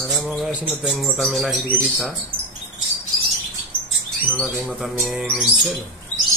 Ahora vamos a ver si no tengo también las jilgueritas. No la tengo también en celo.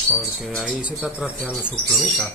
Porque ahí se está trasteando sus plumitas.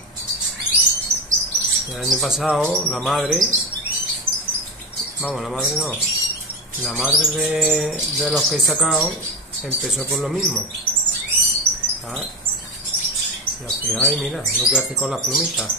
El año pasado la madre, vamos, la madre no, la madre de, de los que he sacado empezó por lo mismo. ¿sabes? Y al final, mira, lo que hace con las plumitas.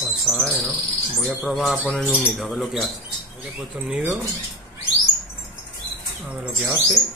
Pues a ver, ¿no? Voy a probar a ponerle un nido, a ver lo que hace. Le he puesto un nido, a ver lo que hace.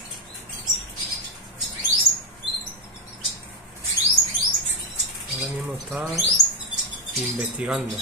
Ahora mismo está investigando.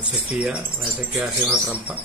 No se fía, parece que hace una trampa.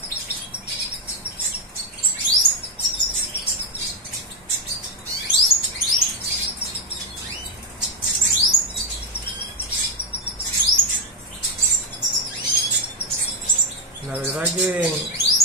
La verdad que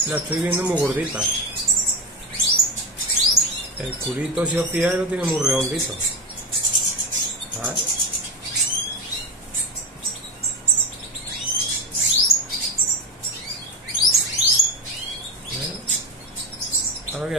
la estoy viendo muy gordita. El culito, si os fijáis, lo tiene muy redondito. ¿Sabes?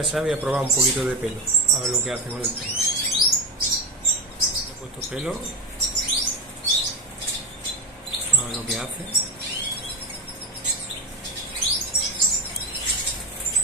Ahora voy a probar un poquito de pelo. A ver lo que hace con el pelo. He puesto pelo. A ver lo que hace.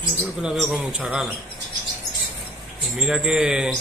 Yo creo que la veo con muchas ganas. Y mira que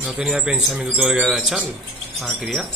no tenía pensamiento todavía de echarlo a criar.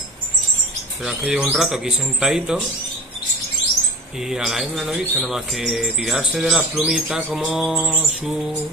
Pero es que llevo un rato aquí sentadito y a la hembra no he visto nada más que tirarse de las plumitas como su...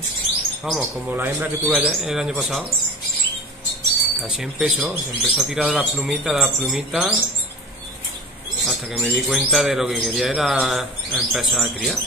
Vamos, como la hembra que tuve el año pasado. Así empezó, se empezó a tirar de las plumitas, de las plumitas, hasta que me di cuenta de lo que quería era empezar a criar.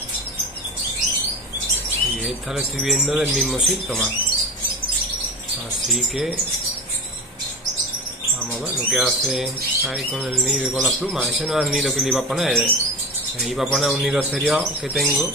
Y esta la estoy viendo del mismo síntoma. Así que vamos a ver lo que hace ahí con el nido y con las plumas. Ese no es el nido que le iba a poner. Me iba a poner un nido exterior que tengo,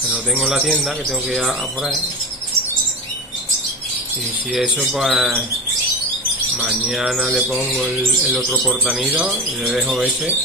que lo tengo en la tienda, que tengo que ir a, por él. Y si eso, pues mañana le pongo el, el otro portanido y le dejo ese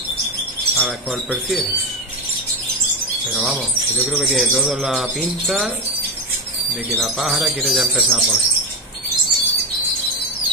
a ver cuál prefiere. Pero vamos, yo creo que tiene toda la pinta de que la pájara quiere ya empezar a poner.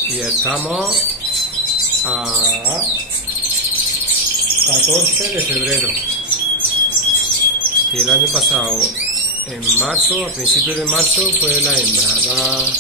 Y estamos a 14 de febrero. Y el año pasado, en marzo, a principios de marzo, fue la hembra.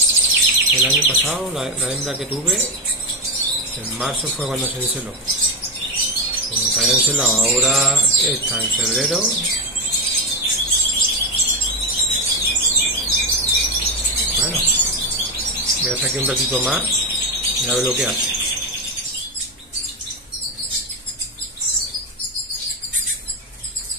El año pasado, la, hembra que tuve, en marzo fue cuando se enceló. Como se haya ahora está en febrero. Bueno, voy a hacer aquí un ratito más y a ver lo que hace.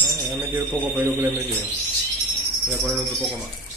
Ah, ya he metido el poco pelo que le he metido. Voy a poner otro poco más.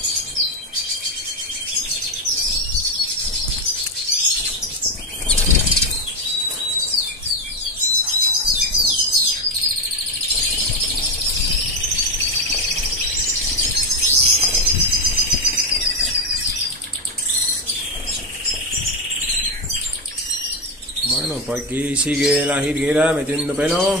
Bueno, pues aquí sigue la jilguera metiendo pelo.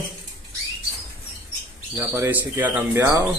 Ya parece que ha cambiado,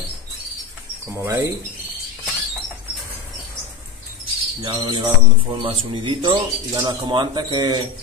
como veis. Ya le va dando forma a su ya no es como antes que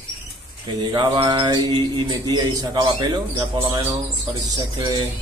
que llegaba y, metía y sacaba pelo, ya por lo menos parece ser que,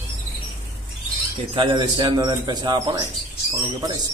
que está ya deseando de empezar a poner, por lo que parece.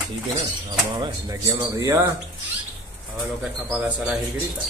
Así que nada, vamos a ver, de aquí a unos días, a ver lo que es capaz de hacer la jilguerita.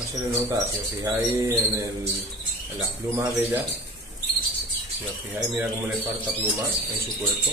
no se le si os fijáis en, el, en las plumas de ella, si os fijáis, mira cómo le falta pluma en su cuerpo,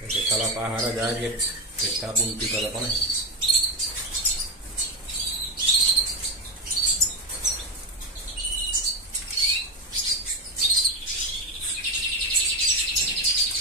porque está la pájara ya que, está a puntito de poner.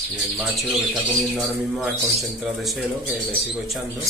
Y el macho lo que está comiendo ahora mismo es concentrado de celo, que le sigo echando,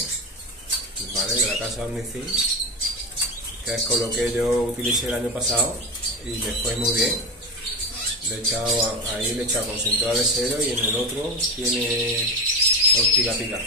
¿vale? De la casa Omnicil que es con lo que yo utilicé el año pasado y fue muy bien. Le he echado, ahí le he echado concentrado de cero y en el otro tiene pica.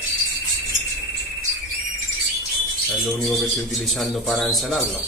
Es lo único que estoy utilizando para ensalarlo.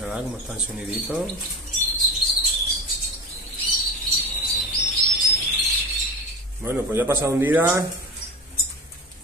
¿Verdad? Como están soniditos. Bueno, pues ya ha pasado un día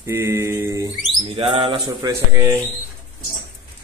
y mirad la sorpresa que,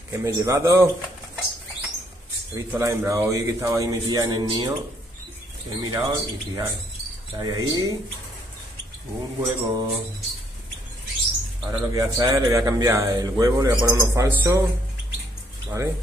que me he llevado. He visto la hembra hoy que estaba ahí metida en el nido. He mirado y fijaros, hay ahí un huevo. Ahora lo que voy a hacer, le voy a cambiar el huevo, le voy a poner uno falso, ¿vale?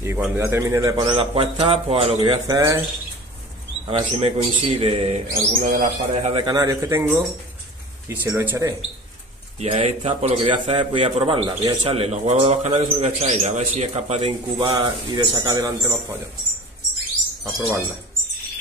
Y cuando ya termine de poner las puestas, pues lo que voy a hacer a ver si me coincide alguna de las parejas de canarios que tengo y se lo echaré. Y a esta, por lo que voy a hacer, voy a probarla. Voy a echarle los huevos de los canarios y los voy a echar a ella, a ver si es capaz de incubar y de sacar delante los pollos. A probarla.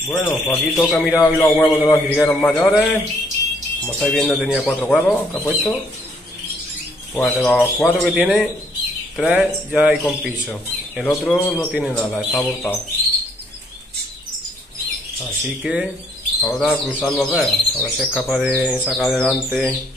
Bueno, pues aquí toca mirar los huevos de los jilgueros mayores. Como estáis viendo, tenía cuatro huevos que ha puesto. Pues de los cuatro que tiene, tres ya hay con piso. El otro no tiene nada, está abortado. Así que ahora cruzar los dedos, a ver si es capaz de sacar adelante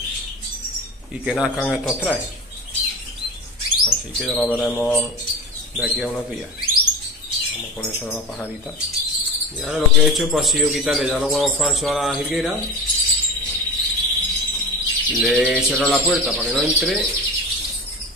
y que nazcan estos tres. Así que ya lo veremos de aquí a unos días. Vamos a poner a la pajarita. Y ahora lo que he hecho pues, ha sido quitarle ya los huevos falsos a la jilguera. Le he cerrado la puerta para que no entre.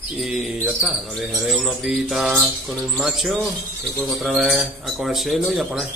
Y ya está, lo dejaré unos días con el macho, que vuelvo otra vez a cogérselo y a poner.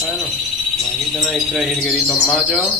Bueno, aquí tenéis tres jilgueritos machos.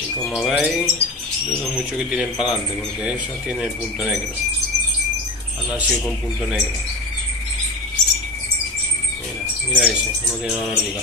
Y como veis, dudo mucho que tienen para adelante, porque esos tienen punto negro. Han nacido con punto negro. Mira, mira ese, cómo tiene la barriga.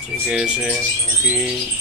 Así que ese aquí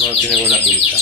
no tiene buena pinta.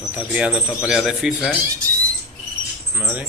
Lo está criando esta pareja de FIFA, ¿vale?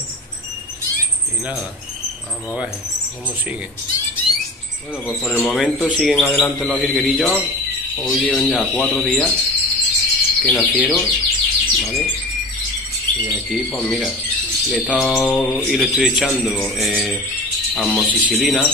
Y nada, vamos a ver cómo sigue. Bueno, pues por el momento siguen adelante los virguerillos. Hoy llevan ya cuatro días que nacieron, ¿vale? Y aquí, pues mira, le he estado y le estoy echando eh, amoxicilina,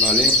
¿vale?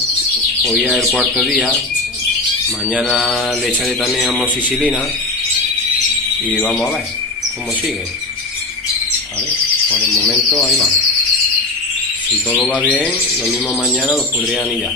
Hoy es el cuarto día, mañana le echaré también amoxicilina y vamos a ver cómo sigue. Por el momento ahí va. Si todo va bien, lo mismo mañana los podría anillar.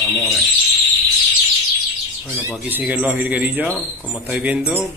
Vamos a ver. Bueno, pues aquí siguen los virguerillos, como estáis viendo.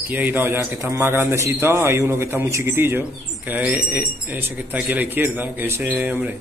Aquí hay dos ya que están más grandecitos, hay uno que está muy chiquitillo, que es ese que está aquí a la izquierda, que ese, hombre,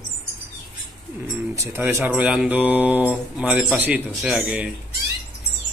mm, se está desarrollando más despacito, o sea que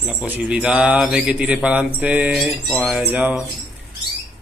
la posibilidad de que tire para adelante, pues ya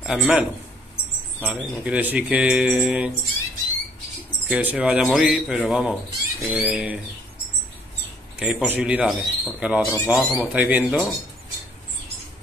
es menos. No quiere decir que, que se vaya a morir, pero vamos, que, hay posibilidades, porque los otros dos, como estáis viendo,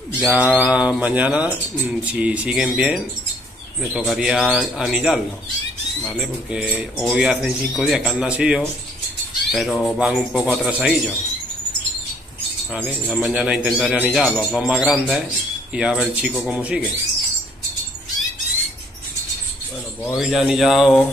ya mañana, mm, si siguen bien, me tocaría anillarlo, ¿vale? Porque hoy hacen cinco días que han nacido, pero van un poco atrasadillos. ¿Vale? Ya mañana intentaré anillar los dos más grandes y a ver el chico cómo sigue. Bueno, pues hoy ya han anillado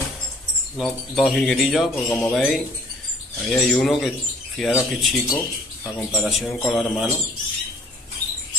los dos jilguerillos, pues como veis, ahí hay uno que, fijaros que chico, a comparación con los hermanos,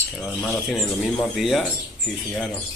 que los hermanos tienen los mismos días, y fijaros,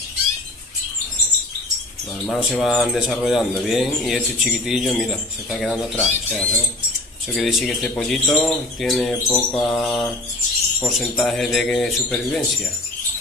los hermanos se van desarrollando bien, y este chiquitillo, mira, se está quedando atrás, eso, quiere decir que este pollito tiene poco porcentaje de supervivencia,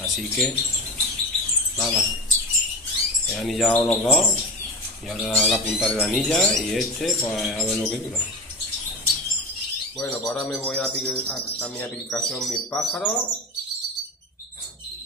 así que, nada, he anillado los dos, y ahora la punta de la anilla y este, pues a ver lo que dura. Bueno, pues ahora me voy a, mi aplicación mis pájaros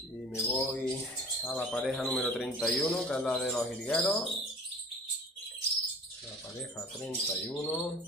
y me voy a la pareja número 31, que es la de los jilgueros. La pareja 31.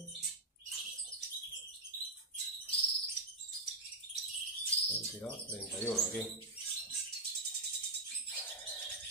22, 31, aquí.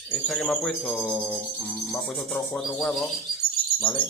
Esta que me ha puesto, me ha puesto otros cuatro huevos, ¿vale?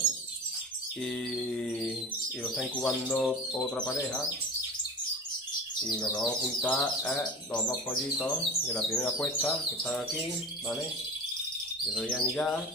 Y, lo está incubando otra pareja. Y lo que vamos a apuntar es los dos pollitos de la primera puesta que están aquí, ¿vale? Le doy a anillar.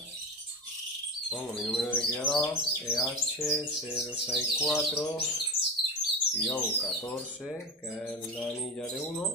Pongo mi número de criador, EH064-14, que es la anilla de 1.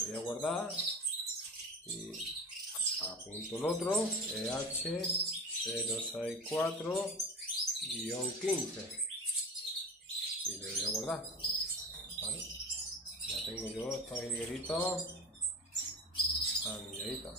Voy a guardar y apunto el otro, EH064-15 y le voy a guardar. Ya tengo yo estos higueritos anilladitos.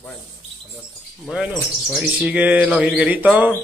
Bueno, pues está. Bueno, pues ahí sigue los higueritos.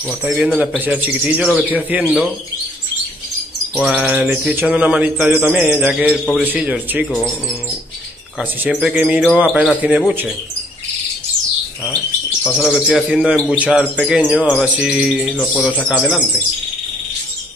Como estáis viendo en el especial chiquitillo, lo que estoy haciendo pues le estoy echando una manita yo también, ya que el pobrecillo, el chico, mm, Casi siempre que miro apenas tiene buche. Entonces lo que estoy haciendo es embuchar al pequeño a ver si lo puedo sacar adelante.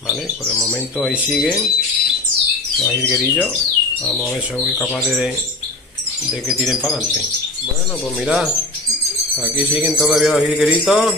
¿Vale? Por el momento ahí siguen los higuerillos. Vamos a ver si soy capaz de, de que tiren para adelante. Bueno, pues mirad. Aquí siguen todavía los higueritos.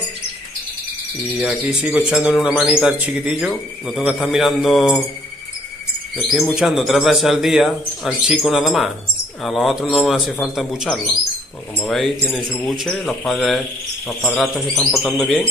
Y aquí sigo echándole una manita al chiquitillo. Lo tengo que estar mirando. Le estoy embuchando tres veces al día al chico nada más. A los otros no me hace falta embucharlo. Pues como veis, tienen su buche, los padres, los padrastros se están portando bien.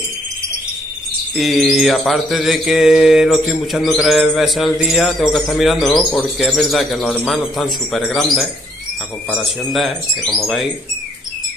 Y aparte de que lo estoy embuchando tres veces al día, tengo que estar mirándolo porque es verdad que los hermanos están súper grandes, a comparación de él, que como veis,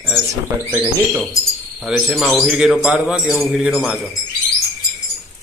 es súper pequeñito. Parece más un jilguero parva que un jilguero macho.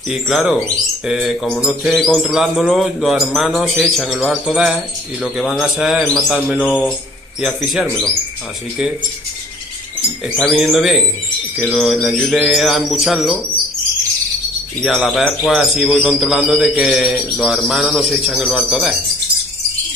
Y claro, eh, como no esté controlándolo, los hermanos se echan en lo alto de y lo que van a hacer es matármelo y asfixiármelo. Así que está viniendo bien que le ayude a embucharlo y a la vez pues así voy controlando de que los hermanos no se echan en lo alto de.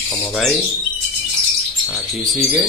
Como veis, aquí sigue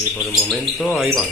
y por el momento ahí van.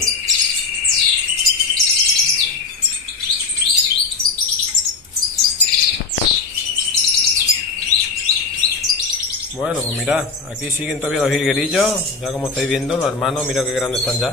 Bueno, pues mirad, aquí siguen todavía los higuerillos, ya como estáis viendo, los hermanos, mira qué grandes están ya.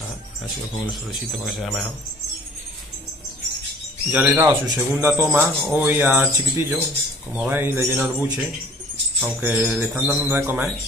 Ah, a ver si lo pongo en el solecito para que se vea mejor. Ya le he dado su segunda toma hoy al chiquitillo, como veis le llena el buche, aunque le están dando de comer,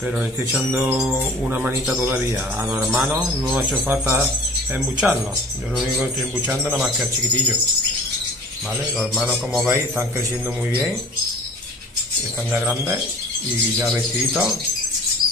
pero le estoy echando una manita todavía. A los hermanos no ha hecho falta embucharlos, yo lo único que estoy embuchando nada más que al chiquitillo. ¿Vale? Los hermanos como veis están creciendo muy bien están ya grandes y ya vestiditos.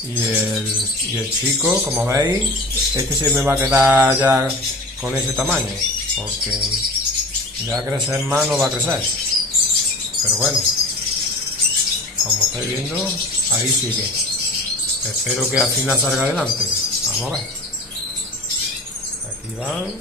Y el, y el chico, como veis, este se me va a quedar ya con ese tamaño, porque ya crecer más no va a crecer. Pero bueno, como estáis viendo, ahí sigue. Espero que al final salga adelante. Vamos a ver. Aquí van.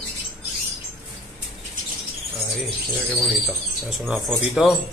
Ahí, mira qué bonito. Es una fotito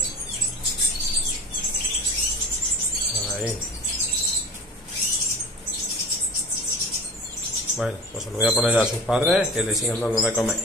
Bueno, pues se lo voy a poner a sus padres que le sigan dando de comer.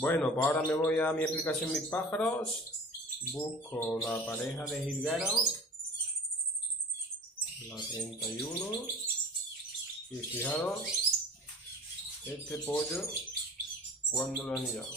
Bueno, pues ahora me voy a mi aplicación Mis Pájaros. Busco la pareja de jilgueros. La 31. Y fijaros, este pollo, cuando lo han anillado.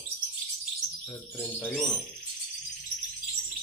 el 31.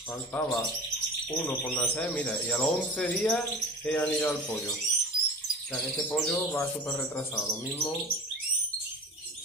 Faltaba uno por nacer, mira, y a los 11 días he anidado el pollo. O sea que este pollo va súper retrasado. Lo mismo,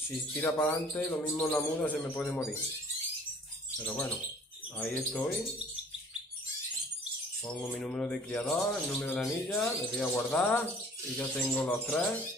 si tira para adelante, lo mismo en la muda se me puede morir. Pero bueno, ahí estoy. Pongo mi número de criador, el número de anilla, le voy a guardar y ya tengo los tres.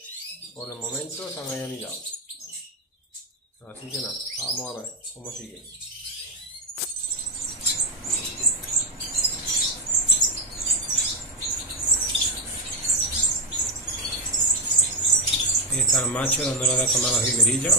Por el momento están ahí anillados. Así que nada, vamos a ver cómo sigue. Ahí está el macho dándole de comer a los jilguerillos.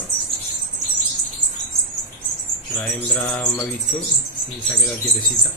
La hembra me ha visto y se ha quedado quietecita.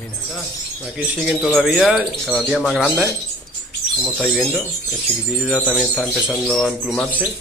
Mira, aquí siguen todavía, cada día más grandes, como estáis viendo. El chiquitillo ya también está empezando a emplumarse.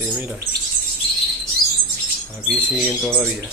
Y mira, aquí siguen todavía.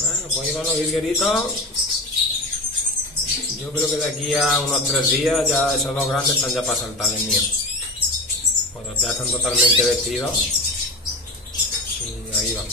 Bueno, pues ahí van los virgueritos. Yo creo que de aquí a unos tres días ya esos dos grandes están ya para saltar el mío. Cuando ya están totalmente vestidos. Y ahí va.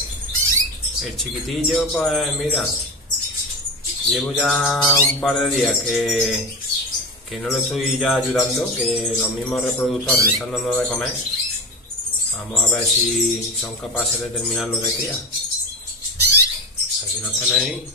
El chiquitillo, pues mira, llevo ya un par de días que, que no le estoy ya ayudando, que los mismos reproductores le están dando de comer. Vamos a ver si son capaces de terminarlo de criar. Aquí nos tenéis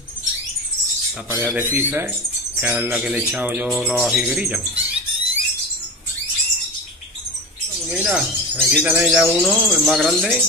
la pareja de fifes, que es la que le he echado yo los higuerillos. Mira, aquí tenéis ya uno, el más grande.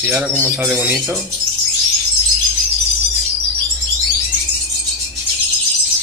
Fijaros cómo de bonito.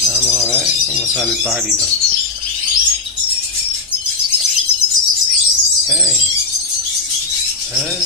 Vamos a ver cómo sale el pajarito. ¿Eh? ¿Eh?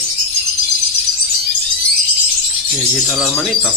Y allí está la hermanita.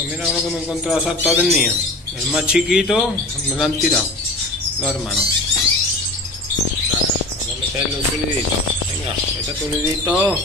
Pues mira lo que me he encontrado del niño. El más chiquito me lo han tirado. Los hermanos. Vamos a meterle un solidito. Venga, métete un nidito.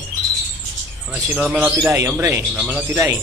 A ver si no me lo tiráis, hombre. No me lo tiráis.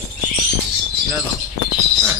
Míralo. Ah.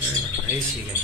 Venga, ahí sigue.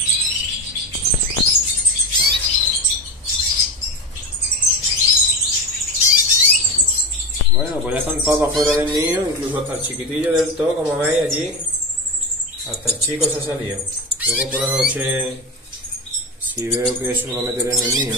Bueno, pues ya están todos fuera del nido, incluso hasta el chiquitillo del todo, como veis allí. Hasta el chico se ha salido. Luego por la noche, si veo que eso lo meteré en el nido.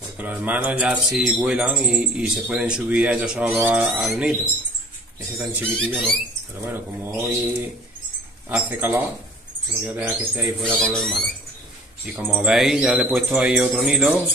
Porque los hermanos ya sí vuelan y, se pueden subir ellos solos al nido. Ese tan chiquitillo no. Pero bueno, como hoy hace calor, lo voy a dejar que esté ahí fuera con los hermanos. Y como veis, ya le he puesto ahí otro nido.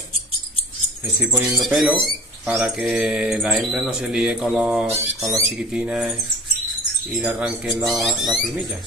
Le estoy poniendo pelo para que la hembra no se líe con los, con los chiquitines y le arranquen la- las plumillas.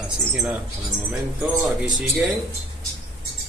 Así que nada, por el momento aquí sigue.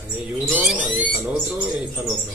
Ahí hay uno, ahí está el otro y ahí está el otro.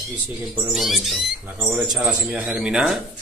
Aquí siguen por el momento. Le acabo de echar la semilla a germinar,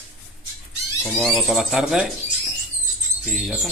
como hago todas las tardes, y ya está.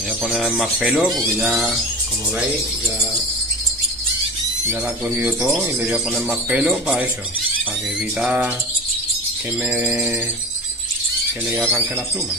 Voy a poner más pelo porque ya, como veis, ya, ya la he cogido todo y le voy a poner más pelo para eso, para evitar que me que le arranque las plumas.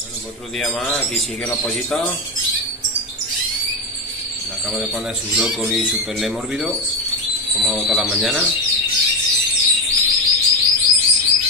Bueno, pues otro día más, aquí sigue los pollitos. Le acabo de poner su brócoli y su perlé mórbido, como hago todas las mañanas.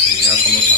Y mirad cómo está.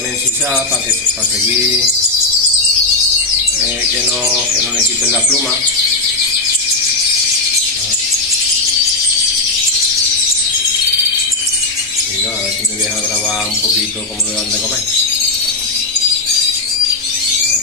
Le para, que, para seguir eh, que, no, le quiten la pluma. Y nada, a ver si me deja grabar un poquito cómo le dan de comer.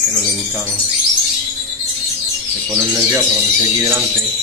Que no le gustan. Se ponen nerviosos cuando estoy aquí delante.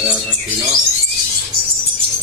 quedar refinado.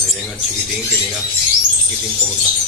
Ahí el chiquitín, que mira, chiquitín como está.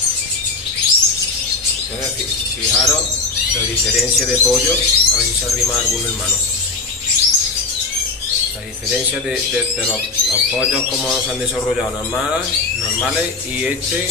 Fijaros la diferencia de pollo, a ver si se arrima alguno hermano. La diferencia de, los, pollos como se han desarrollado normales, normales y este,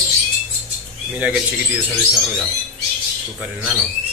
mira que chiquitito se ha desarrollado. Super enano.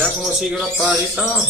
Mira cómo siguen los pajaritos.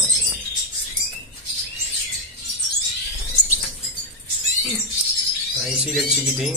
Ahí sigue el chiquitín,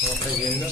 como estáis viendo.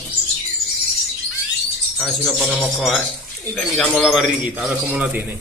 A ver si lo podemos coger y le miramos la barriguita, a ver cómo la tiene.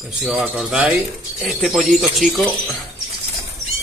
Pues si os acordáis, este pollito chico,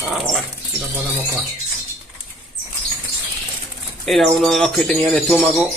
vamos a ver si lo podemos coger. Era uno de los que tenía el estómago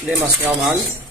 demasiado mal.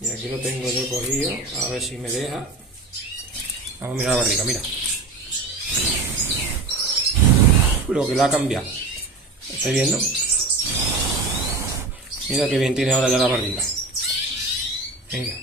Y aquí lo tengo yo corrido, a ver si me deja. Vamos a mirar la barriga, mira lo que la ha cambiado. ¿Estáis viendo? Mira qué bien tiene ahora ya la barriga. Mira.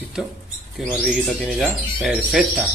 ¿Visto? ¿Qué barriguita tiene ya? Perfecta.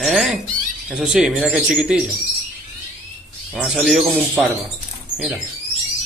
¿Eh? Eso sí, mira qué chiquitillo. Me ha salido como un parva. Mira,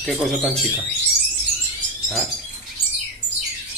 qué cosa tan chica. ¿Ah?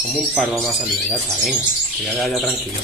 Como un parva me ha salido. Ya está, venga. Que ya, ya, ya tranquilo.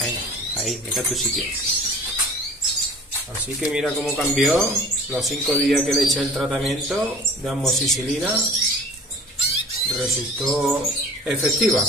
Venga. Ahí, deja tu sitio. Así que mira cómo cambió los cinco días que le eché el tratamiento de amoxicilina. Resultó efectiva.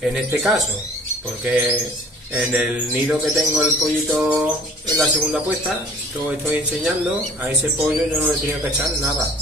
En este caso, porque en el nido que tengo el pollito en la segunda puesta, lo estoy enseñando, a ese pollo yo no le tenía que echar nada.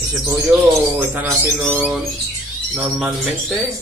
Ese pollo están haciendo normalmente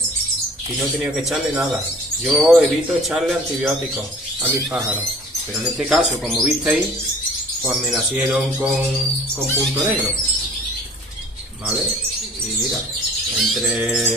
y no tenía que echarle nada. Yo evito echarle antibióticos a mis pájaros, pero en este caso, como visteis, pues me nacieron con, con punto negro. ¿Vale? Y mira, entre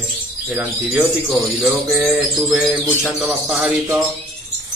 el antibiótico y luego que estuve embuchando los pajaritos,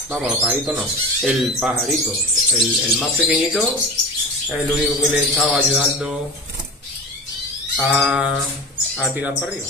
vamos, los pajaritos no, el pajarito, el, el más pequeñito, es el único que le estaba ayudando a, a tirar para arriba.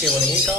qué bonito.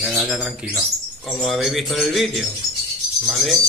Venga, ya tranquilo. Como habéis visto en el vídeo, ¿vale?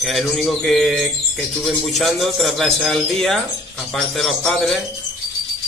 Que es el único que, que estuve embuchando tres veces al día, aparte de los padres,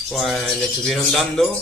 pues le estuvieron dando.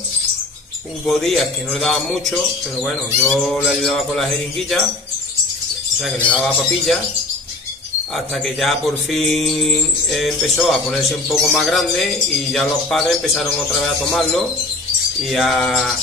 Hubo días que no le daban mucho, pero bueno, yo le ayudaba con las jeringuillas, o sea que le daba papillas hasta que ya por fin eh, empezó a ponerse un poco más grande y ya los padres empezaron otra vez a tomarlo y a,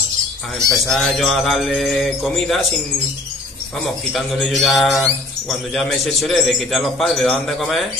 empezar yo a darle comida sin, vamos, quitándole yo ya, cuando ya me sesioné de que ya los padres le daban de comer,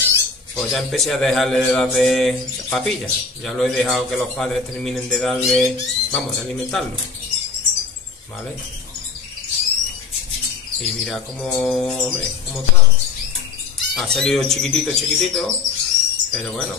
pues ya empecé a dejarle de darle papillas, ya lo he dejado que los padres terminen de darle, vamos, a alimentarlo, ¿vale? Y mira cómo, cómo está. Ha salido chiquitito, chiquitito, pero bueno,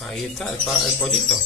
ahí está el, pollito,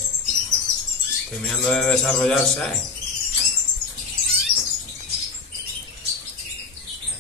terminando de desarrollarse.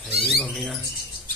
Ahí pues mira,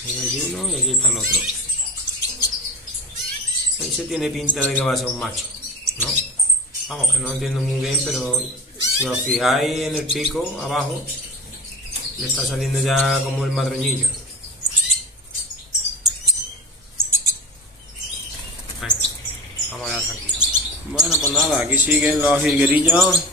ahí hay uno y aquí está el otro. Ahí se tiene pinta de que va a ser un macho, ¿no? Vamos, que no entiendo muy bien, pero si os fijáis en el pico abajo, le está saliendo ya como el madroñillo. Vamos a tranquilo. Bueno, pues nada, aquí siguen los higuerillos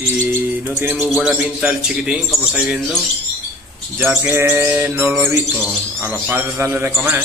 y no tiene muy buena pinta el chiquitín, como estáis viendo, ya que no lo he visto a los padres darle de comer.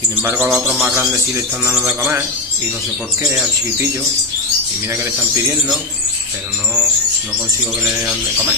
Sin embargo, a los otros más grandes sí le están dando de comer y no sé por qué al chiquitillo. Y mira que le están pidiendo, pero no, no consigo que le den de comer.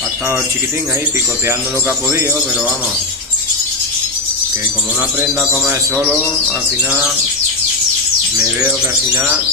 Ha estado el chiquitín ahí picoteando lo que ha podido, pero vamos, que como no aprenda a comer solo, al final me veo que al final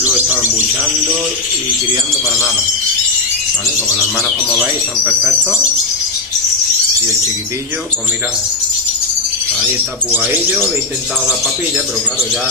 lo he estado embuchando y criando para nada. ¿Vale? Porque las manos como veis están perfectos. Y el chiquitillo, pues mira, ahí está pugadillo, le he intentado dar papilla, pero claro, ya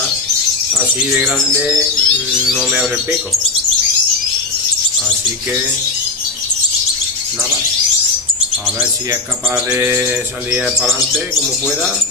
así de grande no me abre el pico. Así que nada, a ver si es capaz de salir para adelante como pueda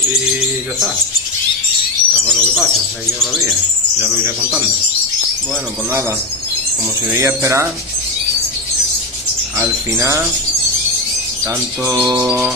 y ya está. A ver lo que pasa, seguir unos días, ya lo iré contando. Bueno, pues nada, como se debía esperar, al final, tanto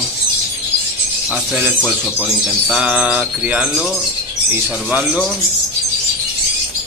hacer el esfuerzo por intentar criarlo y salvarlo,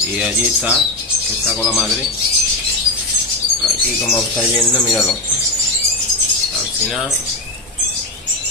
y allí está, que está con la madre. Aquí como estáis viendo, míralo. Al final,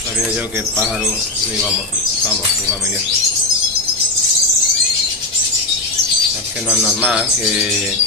sabía yo que el pájaro no íbamos, vamos, iba a venir. Es que no es normal que,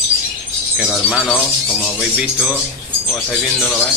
que los hermanos, como habéis visto, o estáis viendo, ¿no ves?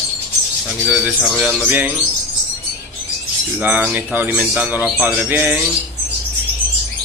Se han ido desarrollando bien, la han estado alimentando los padres bien,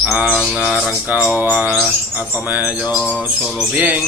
han arrancado a, a comer ellos solos bien,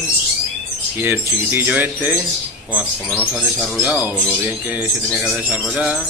y el chiquitillo este, pues como no se ha desarrollado lo bien que se tenía que desarrollar,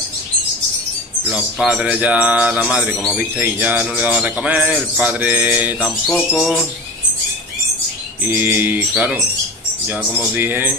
los padres ya, la madre, como visteis, ya no le daba de comer, el padre tampoco. Y claro, ya como os dije,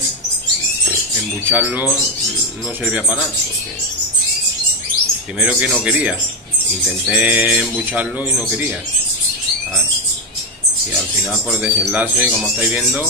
embucharlo no servía para nada, porque primero que no quería, intenté embucharlo y no quería. Y al final por desenlace, como estáis viendo,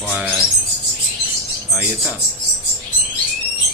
pues ahí está.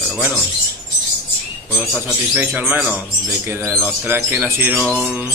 Pero bueno, puedo estar satisfecho menos de que de los tres que nacieron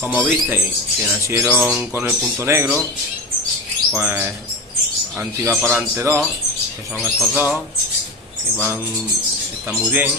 como visteis, que nacieron con el punto negro, pues han tirado para adelante dos, que son estos dos, que van, están muy bien.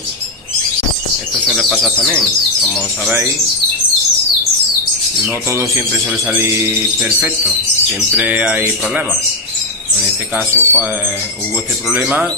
Esto suele pasar también, como sabéis, no todo siempre suele salir perfecto, siempre hay problemas. En este caso, pues hubo este problema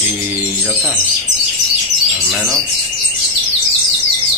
y ya está. Al menos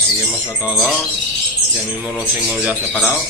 ahí hemos sacado dos. Ya mismo los tengo ya separados.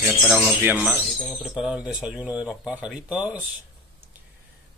Voy a esperar unos días más. Aquí tengo preparado el desayuno de los pajaritos.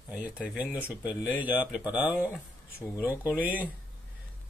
Ahí estáis viendo su perlé ya preparado. Su brócoli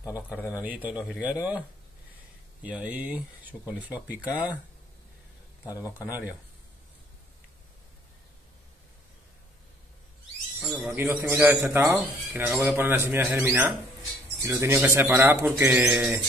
para los cardenalitos y los virgueros. Y ahí su coliflor picada para los canarios. Bueno, pues aquí los tengo ya destetados, que le acabo de poner la semilla germinar y lo he tenido que separar porque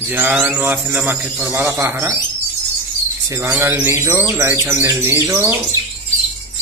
ya no hacen nada más que estorbar la pájara. Se van al nido, la echan del nido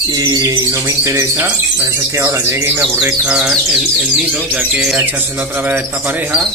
y no me interesa. Parece que ahora llegue y me aborrezca el, nido, ya que a echárselo otra vez a esta pareja,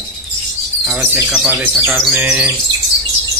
a ver si es capaz de sacarme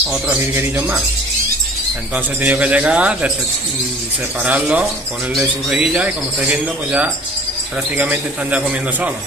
otros virguerillos más. Entonces he tenido que llegar, mm, separarlo, ponerle su rejilla y como estáis viendo pues ya prácticamente están ya comiendo solos.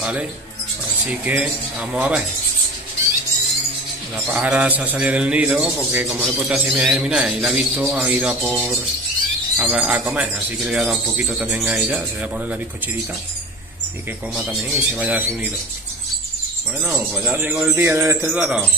¿Vale? Así que vamos a ver. La pájara se ha salido del nido porque como le he puesto así me germinar y la ha visto, ha ido a por a, comer. Así que le voy a dar un poquito también a ella, se voy a poner la bizcochirita y que coma también y se vaya a su nido. Bueno, pues ya llegó el día de este dado.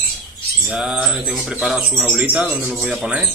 Ya le tengo preparado su jaulita donde lo voy a poner.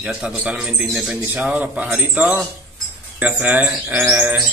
Ya está totalmente independizado los pajaritos. Lo que hacer es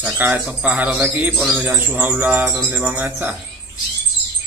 sacar estos pájaros de aquí y ponerlos ya en su jaula donde van a estar.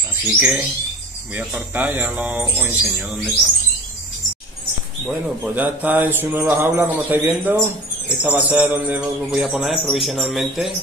Así que voy a cortar y lo, os enseño dónde está. Bueno, pues ya está en su nueva jaula como estáis viendo. Esta va a ser donde lo voy a poner provisionalmente.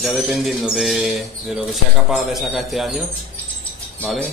Ya dependiendo de, de lo que sea capaz de sacar este año. ¿Vale?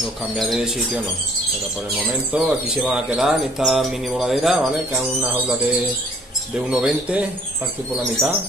los cambiaré de sitio o no. Pero por el momento aquí se van a quedar en esta mini voladera, ¿vale? Que es una jaula de, de 1,20, partido por la mitad.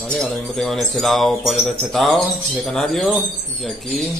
¿Vale? Ahora mismo tengo en este lado pollos destetados de canario y aquí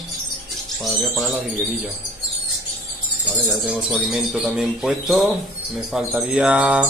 pues, voy a poner las virguerillas. ¿Vale? Ya tengo su alimento también puesto. Me faltaría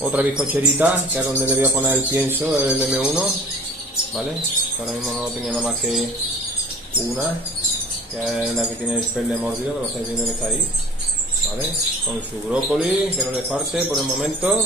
otra bizcocherita, que es donde le voy a poner el pienso, el M1. ¿Vale? Ahora mismo no tenía nada más que una que es la que tiene el perle mordido, que lo estáis viendo que está ahí, ¿vale? Con su brócoli, que no le falte por el momento,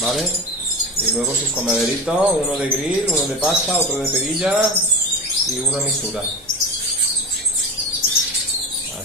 ¿vale? Y luego sus comederitos, uno de grill, uno de pasta, otro de perilla y una mixtura.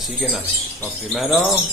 Así que nada, los primeros,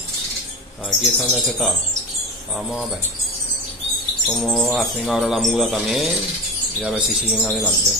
aquí están necesitados. Vamos a ver cómo hacen ahora la muda también y a ver si siguen adelante.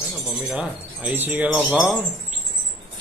Bueno, pues mira, ahí siguen los dos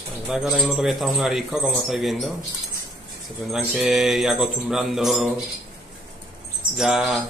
La verdad que ahora mismo todavía está un arisco, como estáis viendo. Se tendrán que ir acostumbrando ya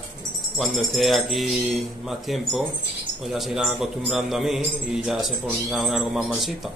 cuando esté aquí más tiempo, pues ya se irán acostumbrando a mí y ya se pondrán algo más mansito.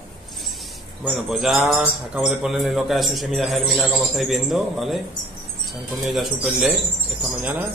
Bueno, pues ya acabo de ponerle lo que es su semilla germinal como estáis viendo, ¿vale? Se han comido ya super led esta mañana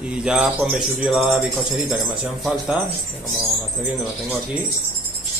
y ya pues me subió la bizcocherita que me hacían falta, que como la estáis viendo la tengo aquí.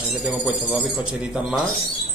Ahí le tengo puesto dos bizcocheritas más,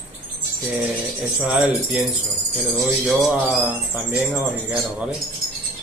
que eso es el pienso, que le doy yo a, también a los ¿vale?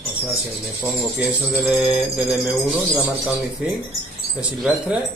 O sea, si le pongo pienso del, del M1 de la marca Omnifin, de Silvestre,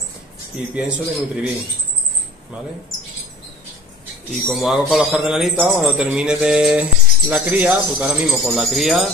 y pienso de Nutribin, ¿vale? Y como hago con los cardenalitos, cuando termine de la cría, porque ahora mismo con la cría,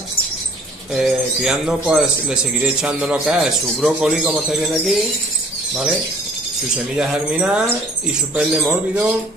eh, criando, pues le seguiré echando lo que es su brócoli, como estáis viendo aquí, ¿vale? Su semilla germinal y su pelle mórbido.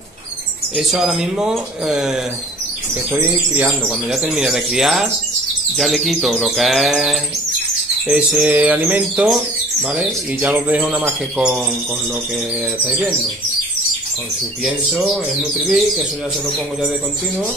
Eso ahora mismo eh, que estoy criando. Cuando ya termine de criar, ya le quito lo que es ese alimento, ¿vale? Y ya lo dejo nada más que con, con lo que estáis viendo con su pienso el Nutribit, que eso ya se lo pongo ya de continuo,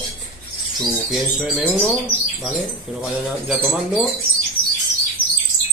su pienso M1, ¿vale? Que lo vayan ya tomando,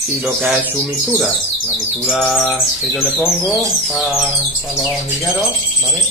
y lo que es su mixtura, la mixtura que yo le pongo para, los ligueros, ¿vale?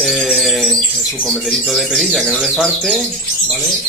Eh, su cometerito de perilla que no le falte, ¿vale?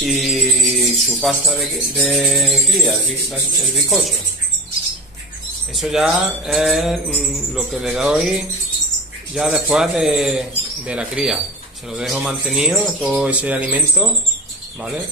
Y su pasta de, cría, el bizcocho. Eso ya es mm, lo que le doy ya después de, de la cría. Se lo dejo mantenido, todo ese alimento, ¿vale?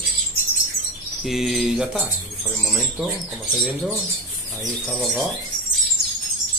Y ya está. Por el momento, como estoy viendo, ahí están los dos,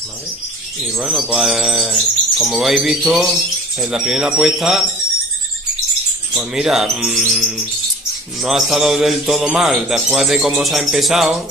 ¿vale? Y bueno, pues como habéis visto, en la primera apuesta, pues mira, mmm, no ha estado del todo mal después de cómo se ha empezado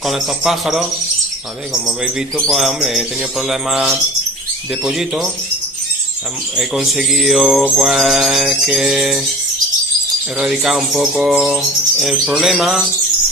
con estos pájaros ¿vale? Como habéis visto, pues hombre, he tenido problemas de pollito. He conseguido pues que erradicar un poco el problema,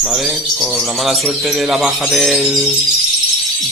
¿vale? Con la mala suerte de la baja del,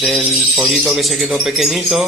del pollito que se quedó pequeñito,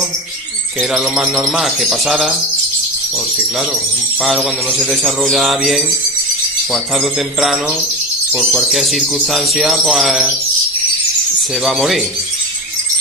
que era lo más normal que pasara, porque claro, un paro cuando no se desarrolla bien, pues tarde o temprano, por cualquier circunstancia, pues se va a morir,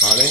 ¿vale?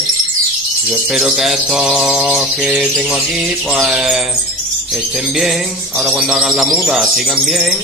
Yo espero que estos que tengo aquí, pues, estén bien, ahora cuando hagan la muda sigan bien,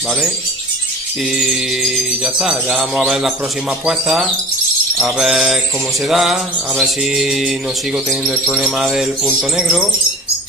¿vale? Y ya está, ya vamos a ver las próximas puestas, a ver cómo se da, a ver si no sigo teniendo el problema del punto negro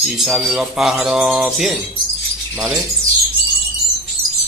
y salen los pájaros bien, ¿vale?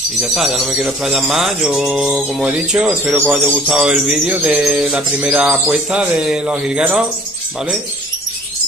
Y ya está, ya no me quiero explayar más. Yo, como he dicho, espero que os haya gustado el vídeo de la primera apuesta de los jilgueros, ¿vale?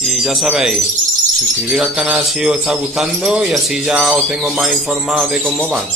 Y ya sabéis, suscribir al canal si os está gustando y así ya os tengo más informado de cómo van,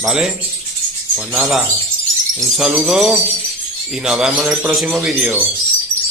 ¿vale? Pues nada, un saludo y nos vemos en el próximo vídeo.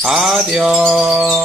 Adiós.